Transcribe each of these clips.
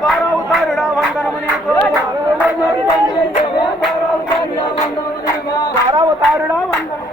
దేవా వారవుతారుడా వందనము నీకు వారవుతారుడా వందనము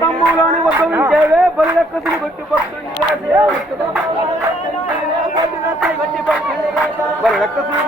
తమ్ములోని ఉద్భవించేవే బలిరెక్కసులు బలిరెక్కసులు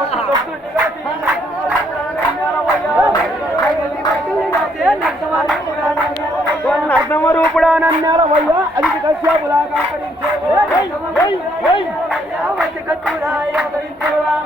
నన్నేల వయ్య అది కశ్యపులా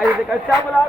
ఐదు కశ్యపులా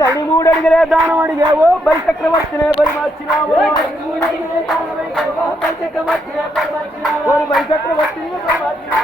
తల్లి మూడడిగలే దానం అడిగావు బలి చక్రవర్తినే బలి మార్చినావు ఓ బలి చక్రవర్తిని బలి మార్చినావు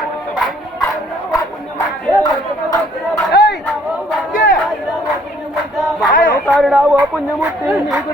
ఓ పుణ్యమూర్తి నీకు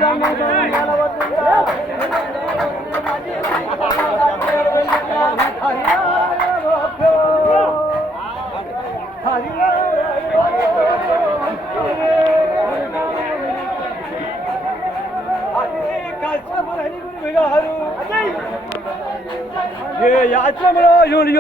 ఏ ఆశ్రమంలో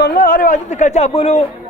ఉన్నారు అది కచ్చాపులు అప్పటికి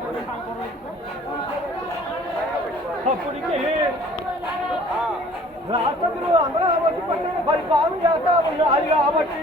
రాష్ట్రంలో అందరూ వచ్చి పట్టణ పరిపాలన చేస్తా ఉన్నారు కాబట్టి.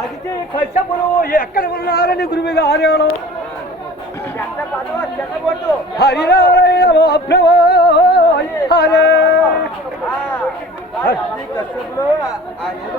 అయితే కశ్యపులు ఎక్కడ ఉన్నారని గురువుగా ఆరేయడం హరినారాయణ ఓ ప్రభో హరే కశ్యపులు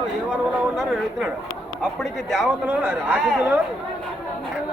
ఏ వనంలో ఉన్నారో అడుగుతున్నాడు అప్పటికి దేవతలు రాక్షసులు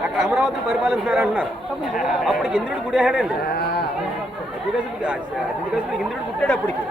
అక్కడ అమరావతి పరిపాలిస్తున్నారు అంటున్నారు అప్పటికి ఇంద్రుడు గుడేహాడండి అధికసుడికి ఇంద్రుడు పుట్టాడు అప్పటికి